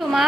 মা।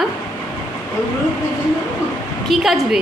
কি কাচবে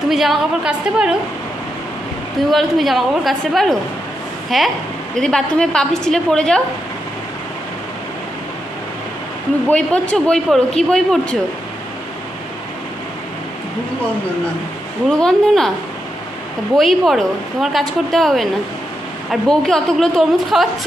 তুমি জামা কাপড় কাচতে পারো। তুমি বলো তুমি জামা কাপড় কাচতে পারো? হ্যাঁ? যদি বাথরুমে পা পিছলে পড়ে যাও। তুমি বই পড়ছো? বই পড়ো। কি বই পড়ছো? ঘুম বন্ধ না গুরু বন্ধ না তা বই পড়ো। তোমার কাজ করতে হবে না। আর বউকে অতগুলো তরমুজ খাওয়াচ্ছ?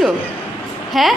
হ্যাঁ?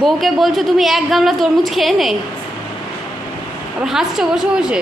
বউকে বলছো তুমি এক গামলা তরমুজ খেয়ে নে। আবার হাসছো বসে বসে।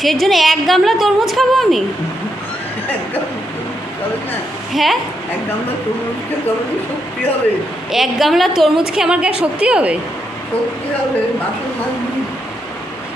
সেই জন্য এক গামলা তরমুজ খাব আমি? হ্যাঁ? এক গামলা তরমুজ খেয়ে শক্তি হবে। এক গামলা তরমুজ খেয়ে আমার গায়ে শক্তি হবে? শক্তি হবে বাসন মাজবি।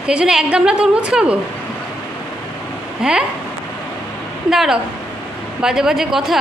সেই জন্য এক গামলা তরমুজ খাব। হ্যাঁ? দাঁড়াও। বাজে বাজে কথা।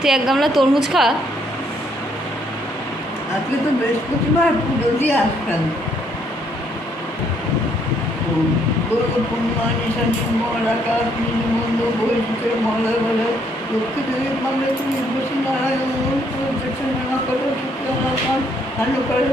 তুই এক গামলা তরমুজ খা। আজকে তো বৃহস্পতিবার পুজো দিয়ে আসবেন।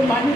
মানি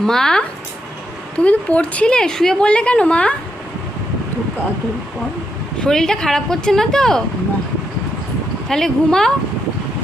মা তুমি তো পড়ছিলে? শুয়ে পড়লে কেন মা? শরীরটা খারাপ করছে না তো? তাহলে ঘুমাও।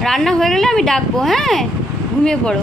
রান্না হয়ে গেলে আমি ডাকবো হ্যাঁ? ঘুমিয়ে পড়ো।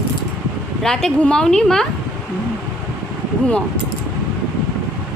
রাতে ঘুমাওনি মা? ঘুমাও।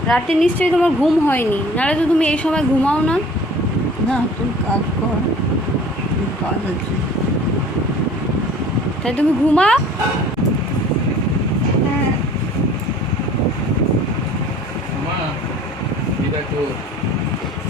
রাতে নিশ্চয়ই তোমার ঘুম হয়নি। নাহলে তো তুমি এই সময় ঘুমাও না। না তুই কাজ কর। তাই তুমি ঘুমাও মা এটা তো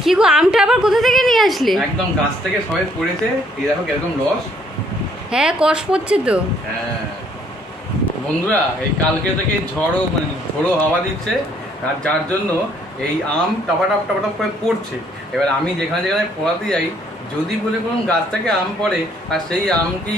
কি গো আমটা আবার কোথা থেকে নিয়ে আসলে? একদম গাছ থেকে সবাই পড়েছে এই দেখো কীরকম রস। হ্যাঁ কষ পড়ছে তো। হ্যাঁ। বন্ধুরা এই কালকে থেকে ঝড়ও মানে ঝোড়ো হাওয়া দিচ্ছে আর যার জন্য এই আম টপাটপ টপাটপ করে পড়ছে। এবার আমি যেখানে যেখানে পড়াতে যাই যদি বলে কোনো গাছ থেকে আম পড়ে আর সেই আমটি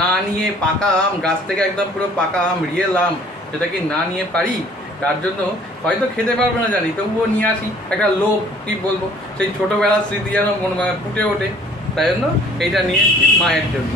না নিয়ে পাকা আম গাছ থেকে একদম পুরো পাকা আম রিয়েল আম সেটা কি না নিয়ে পারি? তার জন্য হয়তো খেতে পারবে না জানি তবুও নিয়ে আসি। একটা লোভ কি বলব? সেই ছোটোবেলার স্মৃতি যেন মনে মানে ফুটে ওঠে। তাই জন্য এইটা নিয়ে এসেছি মায়ের জন্য।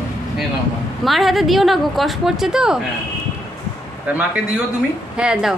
মা। মার হাতে দিও না গো কষ পড়ছে তো। হ্যাঁ। তাই মাকে দিও তুমি? হ্যাঁ দাও।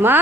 মা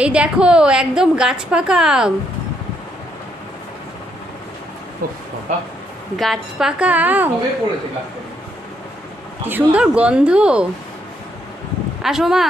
এই দেখো একদম গাছ পাকা আম। গাছ পাকা আম। কবে পড়েছে গাছ থেকে? কি সুন্দর গন্ধ। আসো মা।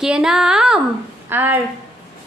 কেনা আম আর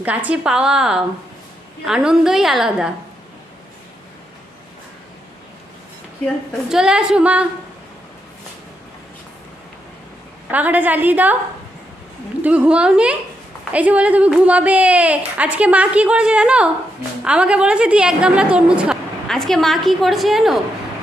গাছে পাওয়া আম আনন্দই আলাদা। চলে আসো মা। পাখাটা চালিয়ে দাও। তুমি ঘুমাওনি? এই যে বলে তুমি ঘুমাবে। আজকে মা কি করেছে জানো? আমাকে বলেছে তুই এক গামলা তরমুজ খা। আজকে মা কি করেছে জানো?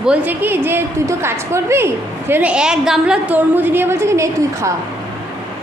বলছে কি যে তুই তো কাজ করবি, সেজন্য এক গামলা তরমুজ নিয়ে বলছে কি, নে তুই খা।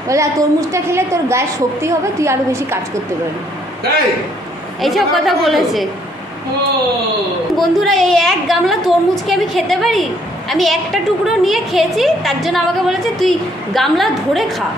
বলে আর তরমুজটা খেলে তোর গায়ে শক্তি হবে তুই আরও বেশি কাজ করতে পারবি। এইসব কথা বলেছে। বন্ধুরা এই এক গামলা তরমুজকে আমি খেতে পারি? আমি একটা টুকরো নিয়ে খেয়েছি তার জন্য আমাকে বলেছে তুই গামলা ধরে খা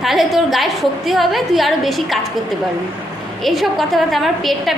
তাহলে তোর গায়ে শক্তি হবে তুই আরও বেশি কাজ করতে পারবি। এইসব কথাবার্তা আমার পেটটা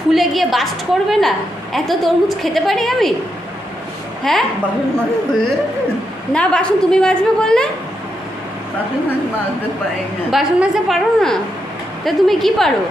ফুলে গিয়ে বাস্ট করবে না? এত তরমুজ খেতে পারি আমি? হ্যাঁ? হয়ে না বাসন তুমি বাঁচবে বললে? বাসন মাজতে পারি না। তা তুমি কি পারো?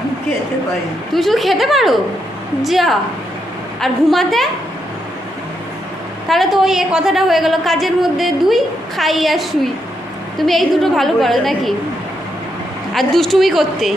আমি খেতে পারি তুই শুধু খেতে পারো? যা। আর ঘুমাতে? তাহলে তো ওই কথাটা হয়ে গেল কাজের মধ্যে দুই খাই আর শুই। তুমি এই দুটো ভালো পারো নাকি? আর দুষ্টুমি করতে।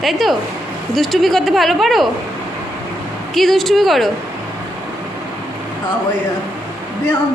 তাই তো? দুষ্টুমি করতে ভালো পারো? কি দুষ্টুমি করো? ব্যায়াম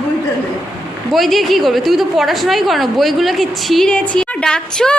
বই দিয়ে কি করবে? তুমি তো পড়াশোনাই করো না। বইগুলোকে ছিঁড়ে ছিঁড়ে ডাকছো?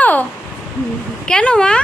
কেন মা?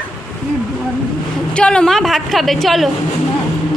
চলো মা, ভাত খাবে, চলো।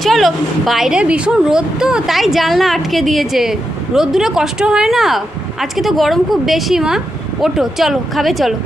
চলো। বাইরে ভীষণ রোদ তো, তাই জানলা আটকে দিয়েছে। রোদ্দুরে কষ্ট হয় না? আজকে তো গরম খুব বেশি, মা। ওটো চলো, খাবে, চলো।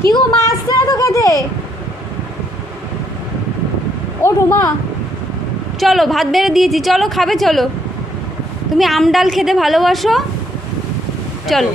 কি গো, মা আসছে না তো খেতে ওঠো, মা। চলো, ভাত বেড়ে দিয়েছি। চলো, খাবে, চলো। তুমি আম ডাল খেতে ভালোবাসো? চলো।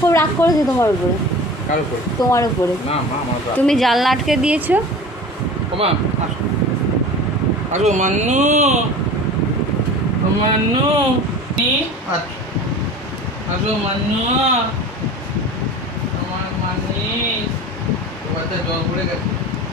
খুব রাগ করেছে তোমার উপরে। তোমার উপরে। তুমি জানলা আটকে দিয়েছ। মান্নু। আসো।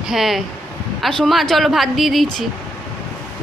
হ্যাঁ। আর সোমা চলো ভাত দিয়ে দিচ্ছি।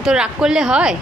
তো রাগ করলে হয়?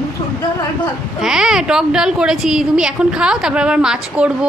মুসুর ডাল আর ভাত হ্যাঁ টক ডাল করেছি। তুমি এখন খাও তারপর আবার মাছ করব।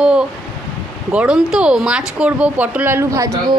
গরম তো মাছ করব পটল আলু ভাজবো।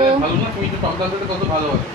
তুমি তো টক ডাল খেতে কত ভালোবাসো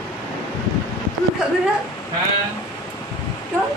তুই খাবি না? হ্যাঁ। চল।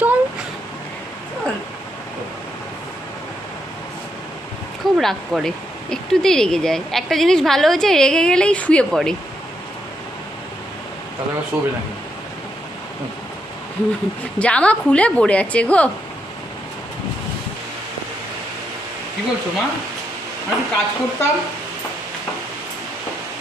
চল। চল। খুব রাগ করে। একটুতেই রেগে যায়। একটা জিনিস ভালো হয়েছে রেগে গেলেই শুয়ে পড়ে। তাহলে আবার শোবে নাকি? জামা খুলে পড়ে আছে গো। কি বলছো মা? আমি কাজ করতাম।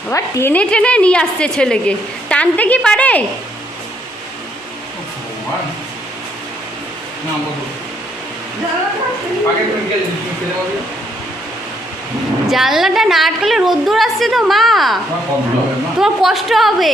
আবার টেনে টেনে নিয়ে আসছে ছেলেকে। টানতে কি পারে? জানলাটা না আটকালে রোদ্দুর আসছে তো মা। তোমার কষ্ট হবে।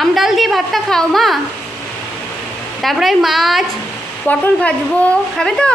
আম ডাল দিয়ে ভাতটা খাও, মা। তারপরে মাছ, পটল ভাজবো। খাবে তো?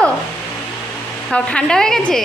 খাও, ঠান্ডা হয়ে গেছে?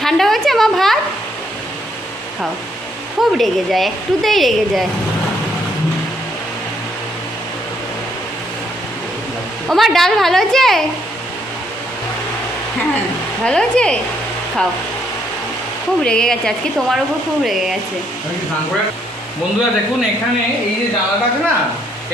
ঠান্ডা হয়েছে, মা, ভাত? খাও। খুব রেগে যায়, একটুতেই রেগে যায়। ও, মা, ডাল ভালো হ্যাঁ ভালো হয়েছে? খাও। খুব রেগে গেছে, আজকে তোমার উপর খুব রেগে গেছে। বন্ধুরা, দেখুন, এখানে এই যে জানলাটা আছে না,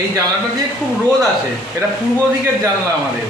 এই জানলাটা দিয়ে খুব রোদ আসে। এটা পূর্ব দিকের জানলা আমাদের।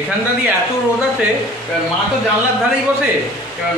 এখানটা দিয়ে এত রোদ আছে মা তো জানলার ধারেই বসে।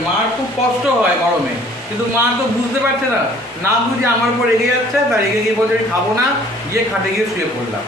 মার খুব কষ্ট হয় গরমে। কিন্তু মা তো বুঝতে পারছে না। না বুঝে আমার উপর রেগে যাচ্ছে, তা রেগে গিয়ে বলছে খাব না। গিয়ে খাটে গিয়ে শুয়ে পড়লাম।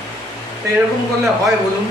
তো এরকম করলে হয় বলুন?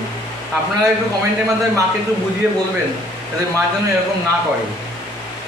আপনারা একটু কমেন্টের মাধ্যমে মাকে একটু বুঝিয়ে বলবেন, যাতে মা যেন এরকম না করে।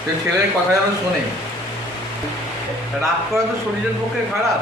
যে ছেলের কথা যেন শোনে। রাগ করা তো শরীরের পক্ষে খারাপ।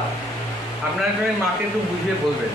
আপনার একটু মাকে একটু বুঝিয়ে বলবেন।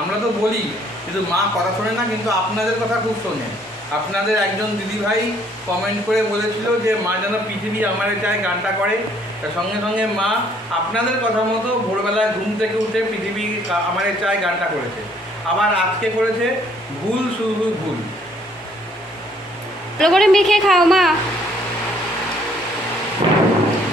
আমরা তো বলি, কিন্তু মা কথা শোনে না, কিন্তু আপনাদের কথা খুব শোনে। আপনাদের একজন দিদিভাই কমেন্ট করে বলেছিল যে, মা যেন পৃথিবী আমারে চায় গানটা করে। সঙ্গে সঙ্গে মা আপনাদের কথা মতো ভোরবেলায় ঘুম থেকে উঠে পৃথিবী আমারে চায় গানটা করেছে। আবার আজকে করেছে, ভুল শুধু ভুল। ভালো করে মেখে খাও মা।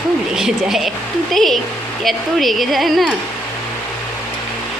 খুব রেগে যায় একটুতেই এত রেগে যায় না।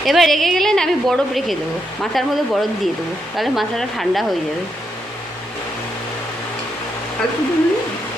এবার রেগে গেলে না আমি বরফ রেখে দেবো মাথার মধ্যে বরফ দিয়ে দেবো তাহলে মাথাটা ঠান্ডা হয়ে যাবে?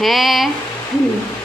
হ্যাঁ।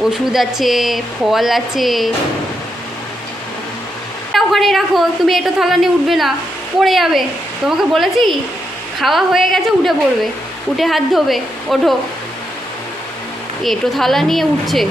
ওষুধ আছে ফল আছে। ওখানে রাখো তুমি এটো থালা নিয়ে উঠবে না পড়ে যাবে। তোমাকে বলেছি? খাওয়া হয়ে গেছে, উঠে পড়বে। উঠে হাত ধোবে, ওঠো। এটো থালা নিয়ে উঠছে।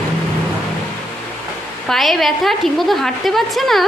পায়ে ব্যথা, ঠিকমতো হাঁটতে পারছে না।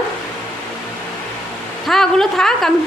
থাক, ওগুলো থাক, আমি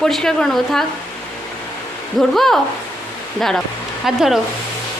পরিষ্কার করে নেব, থাক। ধরবো? দাঁড়াও, হাত ধরো।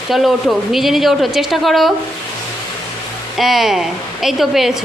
চলো ওঠো, নিজে নিজে ওঠো, চেষ্টা করো। হ্যাঁ এই তো পেরেছ।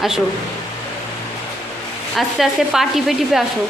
আসো। আস্তে আস্তে পা টিপে টিপে আসো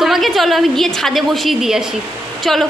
তোমাকে চলো আমি গিয়ে ছাদে বসিয়ে দিয়ে আসি। চলো।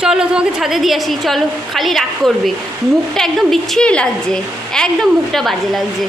চলো তোমাকে ছাদে দিয়ে আসি। চলো খালি রাগ করবে। মুখটা একদম বিচ্ছিরি লাগছে। একদম মুখটা বাজে লাগছে।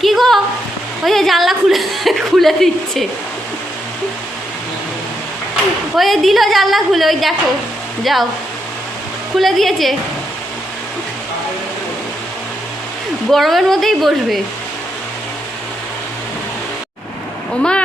কি গো? ওই যে জানলা খুলে খুলে দিচ্ছে। ওই যে দিল জানলা খুলে ওই দেখো যাও। খুলে দিয়েছে। গরমের মধ্যেই বসবে। ওমা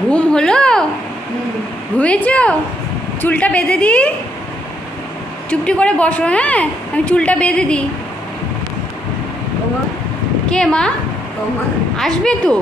ঘুম হলো? ঘুমিয়েছ? চুলটা বেঁধে দিই চুপটি করে বসো হ্যাঁ? আমি চুলটা বেঁধে দিই কে মা। আসবে তো?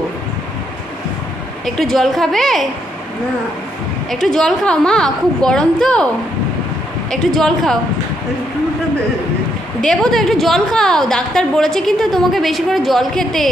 একটু জল খাবে? না। একটু জল খাও মা খুব গরম তো। একটু জল খাও। দেবো তো একটু জল খাও। ডাক্তার বলেছে কিন্তু তোমাকে বেশি করে জল খেতে।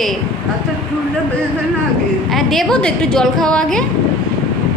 হ্যাঁ দেবো তো একটু জল খাও আগে।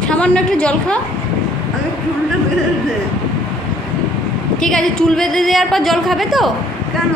সামান্য একটু জল খাও। ঠিক আছে চুল বেঁধে দেওয়ার পর জল খাবে তো? কেন?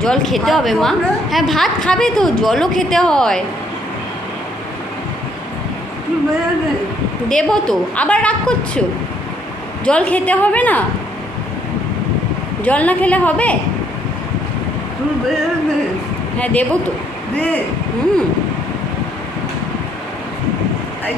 জল খেতে হবে মা। হ্যাঁ ভাত খাবে তো জলও খেতে হয়। দেবো তো, আবার রাগ করছ? জল খেতে হবে না? জল না খেলে হবে? হ্যাঁ দেব তো। হুম।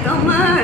তোমার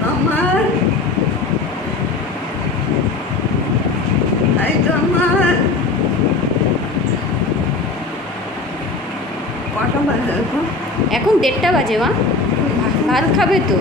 তোমার এই তোমার কটা বাজে এখন এখন দেড়টা বাজে মা। ভাত খাবে তো?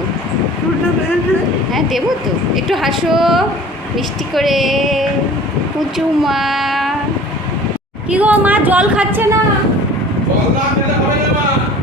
হ্যাঁ দেবো তো। একটু হাসো মিষ্টি করে পুচু মা। কি গো মা জল খাচ্ছে না?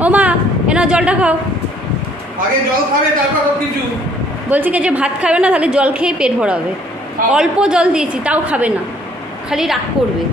ও মা এনা জলটা খাও। আগে জল খাবে তারপর কিছু। বলছি কি যে ভাত খাবে না তাহলে জল খেয়ে পেট ভরাবে। অল্প জল দিয়েছি তাও খাবে না। খালি রাগ করবে।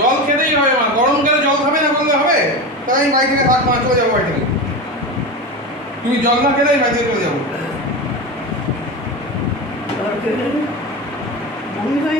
জল খেতেই হবে মা। গরমকালে জল খাবে না বললে হবে? তাই বাড়ি থেকে মা চলে যাব থেকে। তুমি জল না বাড়ি থেকে চলে যাব। হয়ে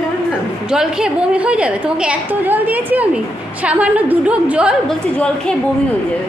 জল খেয়ে বমি হয়ে যাবে? তোমাকে এত জল দিয়েছি আমি। সামান্য দুঢোক জল বলছি জল খেয়ে বমি হয়ে যাবে।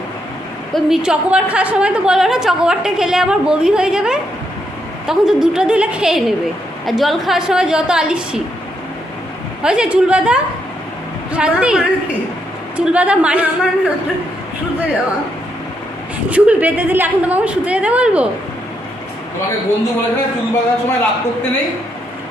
ওই চকোবার খাওয়ার সময় তো বলো না চকোবারটা খেলে আমার বমি হয়ে যাবে? তখন তো দুটো দিলে খেয়ে নেবে। আর জল খাওয়ার সময় যত আলিসি। হয়েছে চুল বাঁধা শান্তি? তোমার কি? চুল বাঁধা মানে আমার সাথে শুতে যাওয়া চুল বেঁধে দিলে এখন তোমাকে শুতে যেতে বলব? তোমাকে বন্ধু বলেছে না চুল বাঁধার সময় রাগ করতে নেই।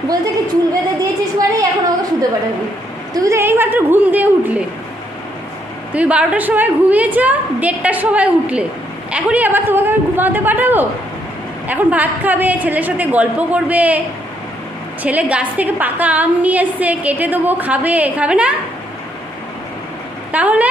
বলছে কি চুল বেঁধে দিয়েছিস মানে এখন আমাকে শুতে পাঠাবি? তুমি তো এইমাত্র ঘুম দিয়ে উঠলে। তুমি বারোটার সময় ঘুমিয়েছ দেড়টার সময় উঠলে। এখনই আবার তোমাকে আমি ঘুমাতে পাঠাবো? এখন ভাত খাবে ছেলের সাথে গল্প করবে ছেলে গাছ থেকে পাকা আম নিয়ে এসছে কেটে দেবো খাবে খাবে না? তাহলে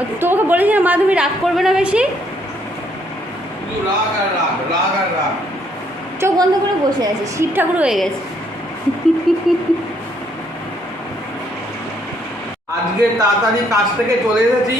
ও তোমাকে বলেছি না মা তুমি রাগ করবে না বেশি? চোখ বন্ধ করে বসে আছে শিব ঠাকুর হয়ে গেছে। আজকে তাড়াতাড়ি কাজ থেকে চলে এসেছি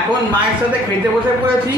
এখন মায়ের সাথে খেতে বসে পড়েছি।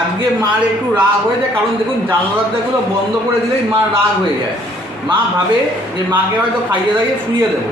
আজকে মার একটু রাগ হয়ে যায় কারণ দেখুন জানলা দরজাগুলো বন্ধ করে দিলেই মা রাগ হয়ে যায়। মা ভাবে যে মাকে হয়তো খাইয়ে দাইয়ে শুয়ে দেবো।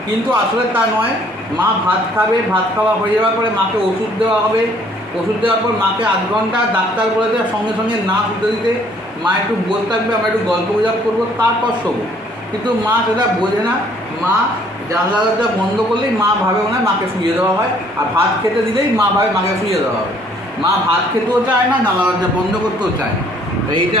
কিন্তু আসলে তা নয়। মা ভাত খাবে, ভাত খাওয়া হয়ে যাওয়ার পরে মাকে ওষুধ দেওয়া হবে। ওষুধ দেওয়ার পর মাকে আধ ঘণ্টা ডাক্তার বলে দেওয়ার সঙ্গে সঙ্গে না শুতে দিতে। মা একটু বসে থাকবে, আমরা একটু গল্প গুজব করব, তারপর শোবো। কিন্তু মা সেটা বোঝে না। মা জানলা দরজা বন্ধ করলেই মা ভাবে মনে মাকে শুয়ে দেওয়া হয়। আর ভাত খেতে দিলেই মা ভাবে মাকে শুয়ে দেওয়া হয়। মা ভাত খেতেও চায় না, জানলা দরজা বন্ধ করতেও চায় না। এইটা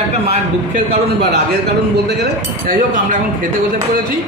একটা মায়ের দুঃখের কারণ বা রাগের কারণ বলতে গেলে। যাই হোক, আমরা এখন খেতে বসে পড়েছি।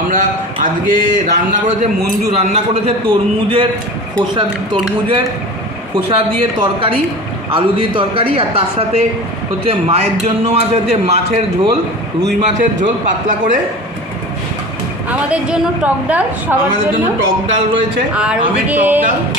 আমরা আজকে রান্না করেছে মঞ্জু রান্না করেছে তরমুজের খোসা তরমুজের খোসা দিয়ে তরকারি আলু দিয়ে তরকারি আর তার সাথে হচ্ছে মায়ের জন্য আছে হচ্ছে মাছের ঝোল রুই মাছের ঝোল পাতলা করে। আমাদের জন্য টক ডাল সবার জন্য। জন্য টক ডাল রয়েছে আর ওদিকে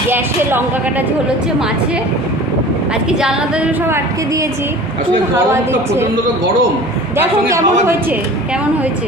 গ্যাসে লঙ্কা কাটা ঝোল হচ্ছে মাছে আজকে জানলা দরজা সব আটকে দিয়েছি খুব হাওয়া দিচ্ছে। প্রচণ্ড তো গরম দেখো কেমন হয়েছে কেমন হয়েছে।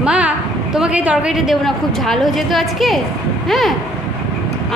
মা তোমাকে এই তরকারিটা দেবো না খুব ঝাল হয়েছে তো আজকে। হ্যাঁ?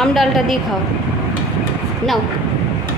আম ডালটা দিয়ে খাও। নাও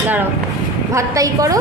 দাঁড়াও। ভাতটাই করো।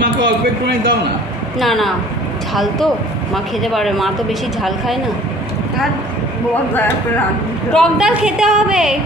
মাকে অল্প একটু দাও না। না না ঝাল তো। মা খেতে পারবে মা তো বেশি ঝাল খায় না। টক ডাল খেতে হবে।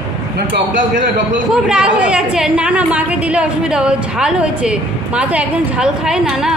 খুব রাগ হয়ে। যাচ্ছে। না না মাকে দিলে অসুবিধা হবে ঝাল হয়েছে। মা তো একদম ঝাল খায় না না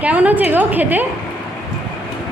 কেমন হচ্ছে গো খেতে?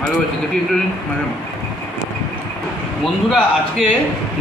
ভালো হয়েছে দেখি একটু মানে বন্ধুরা আজকে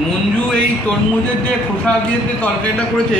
মঞ্জু এই তরমুজের যে খোসা দিয়ে যে তরকারিটা করেছে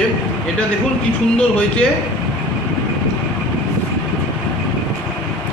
এটা দেখুন কি সুন্দর হয়েছে।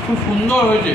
খুব সুন্দর হয়েছে।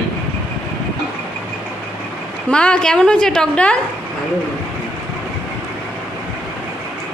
মা কেমন হয়েছে টক ডাল ভালো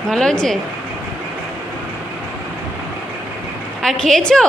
ভালো হয়েছে? আর খেয়েছো?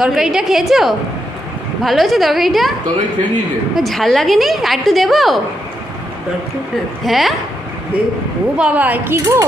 তরকারিটা খেয়েছো? ভালো হয়েছে তরকারিটা? ঝাল লাগেনি? আর একটু দেবো? হ্যাঁ? ও বাবা কি গো?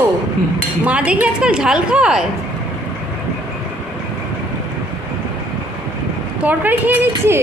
মা দেখি আজকাল ঝাল খায়। তরকারি খেয়ে নিচ্ছে।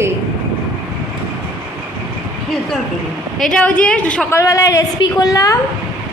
এটা ওই যে সকালবেলায় রেসিপি করলাম।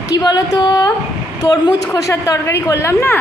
কি বলো তো তরমুজ খোসার তরকারি করলাম না?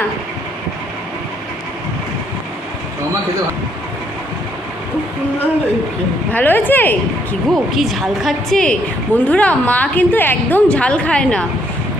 ভালো হয়েছে? কি গো কি ঝাল খাচ্ছে? বন্ধুরা মা কিন্তু একদম ঝাল খায় না।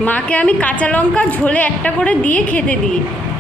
মাকে আমি কাঁচা লঙ্কা ঝোলে একটা করে দিয়ে খেতে দিই।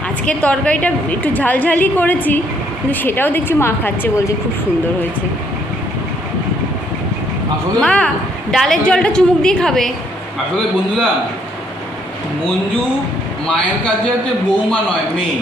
আজকে তরকারিটা একটু ঝালঝালি করেছি কিন্তু সেটাও দেখছি মা খাচ্ছে বলছে খুব সুন্দর হয়েছে। মা ডালের জলটা চুমুক দিয়ে খাবে। আসলে বন্ধুরা মঞ্জু মায়ের কাছে হচ্ছে বৌমা নয় মেয়ে।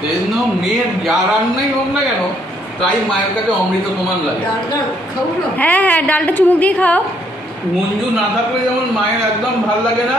সেই জন্য মেয়ের যা রান্নাই হোক না কেন তাই মায়ের কাছে অমৃত সমান লাগে। হ্যাঁ হ্যাঁ ডালটা চুমুক দিয়ে খাও। মঞ্জু না থাকলে যেমন মায়ের একদম ভালো লাগে না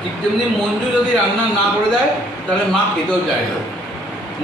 ঠিক তেমনি মঞ্জু যদি রান্না না করে দেয় তাহলে মা খেতেও চায় না।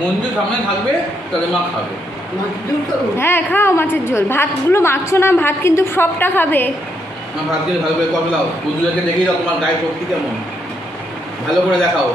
মঞ্জু সামনে থাকবে তাহলে মা খাবে। হ্যাঁ খাও মাছের ঝোল। ভাতগুলো মাখছো না ভাত কিন্তু সবটা খাবে। ভাত দিয়ে ভালো করে দাও বন্ধুদেরকে দেখিয়ে দাও তোমার গায়ে শক্তি কেমন। ভালো করে দেখাও।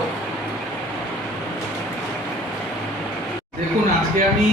দেখুন আজকে আমি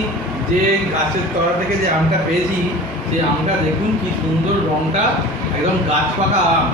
যে গাছের তলা থেকে যে আমটা পেয়েছি সেই আমটা দেখুন কি সুন্দর রংটা একদম গাছ পাকা আম।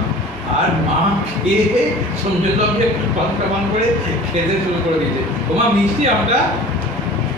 আর মা খেয়ে সঙ্গে সঙ্গে পানটা পান করে খেতে শুরু করে দিয়েছে। তোমার মিষ্টি আমটা?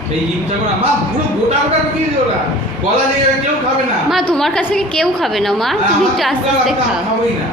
সেই ইমটা করে মা পুরো গোটা গোটা ঢুকিয়ে না গলা দিয়ে কেউ খাবে না। মা তোমার কাছ থেকে কেউ খাবে না মা। তুমি একটু আস্তে আস্তে খাও না।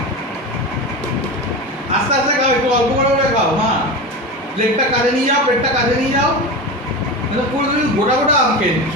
আস্তে আস্তে খাও একটু অল্প করে খাও মা। প্লেটটা কাজে নিয়ে যাও পেটটা কাজে নিয়ে যাও। গোটা গোটা আম খেয়ে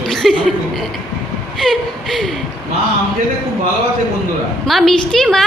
মা আম খেতে খুব ভালোবাসে বন্ধুরা। মা মিষ্টি মা?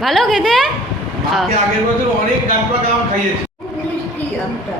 ভালো খেতে? আগের বছর অনেক গাছ আম খাইয়েছি। খুব মিষ্টি আমটা।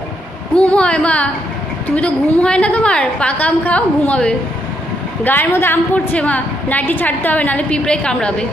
ঘুম হয় মা। তুমি তো ঘুম হয় না তোমার? পাকা আম খাও ঘুমাবে। গায়ের মধ্যে আম পড়ছে মা। নাইটি ছাড়তে হবে নাহলে পিঁপড়ে কামড়াবে।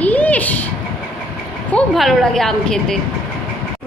ইস! খুব ভালো লাগে আম খেতে।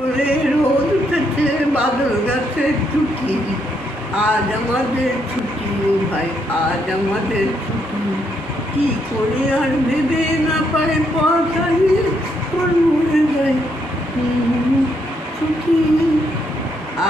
করে রোদ উঠেছে বাদল গাছে ছুটি। আজ আমাদের ছুটি ভাই, আজ আমাদের ছুটি। কি করে আর ভেবে না পারে পথ হারিয়ে তোর মরে যায়। ছুটি,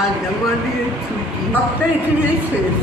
আজ আমাদের ছুটি। সপ্তাহ এখানে শেষ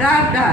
টাটা।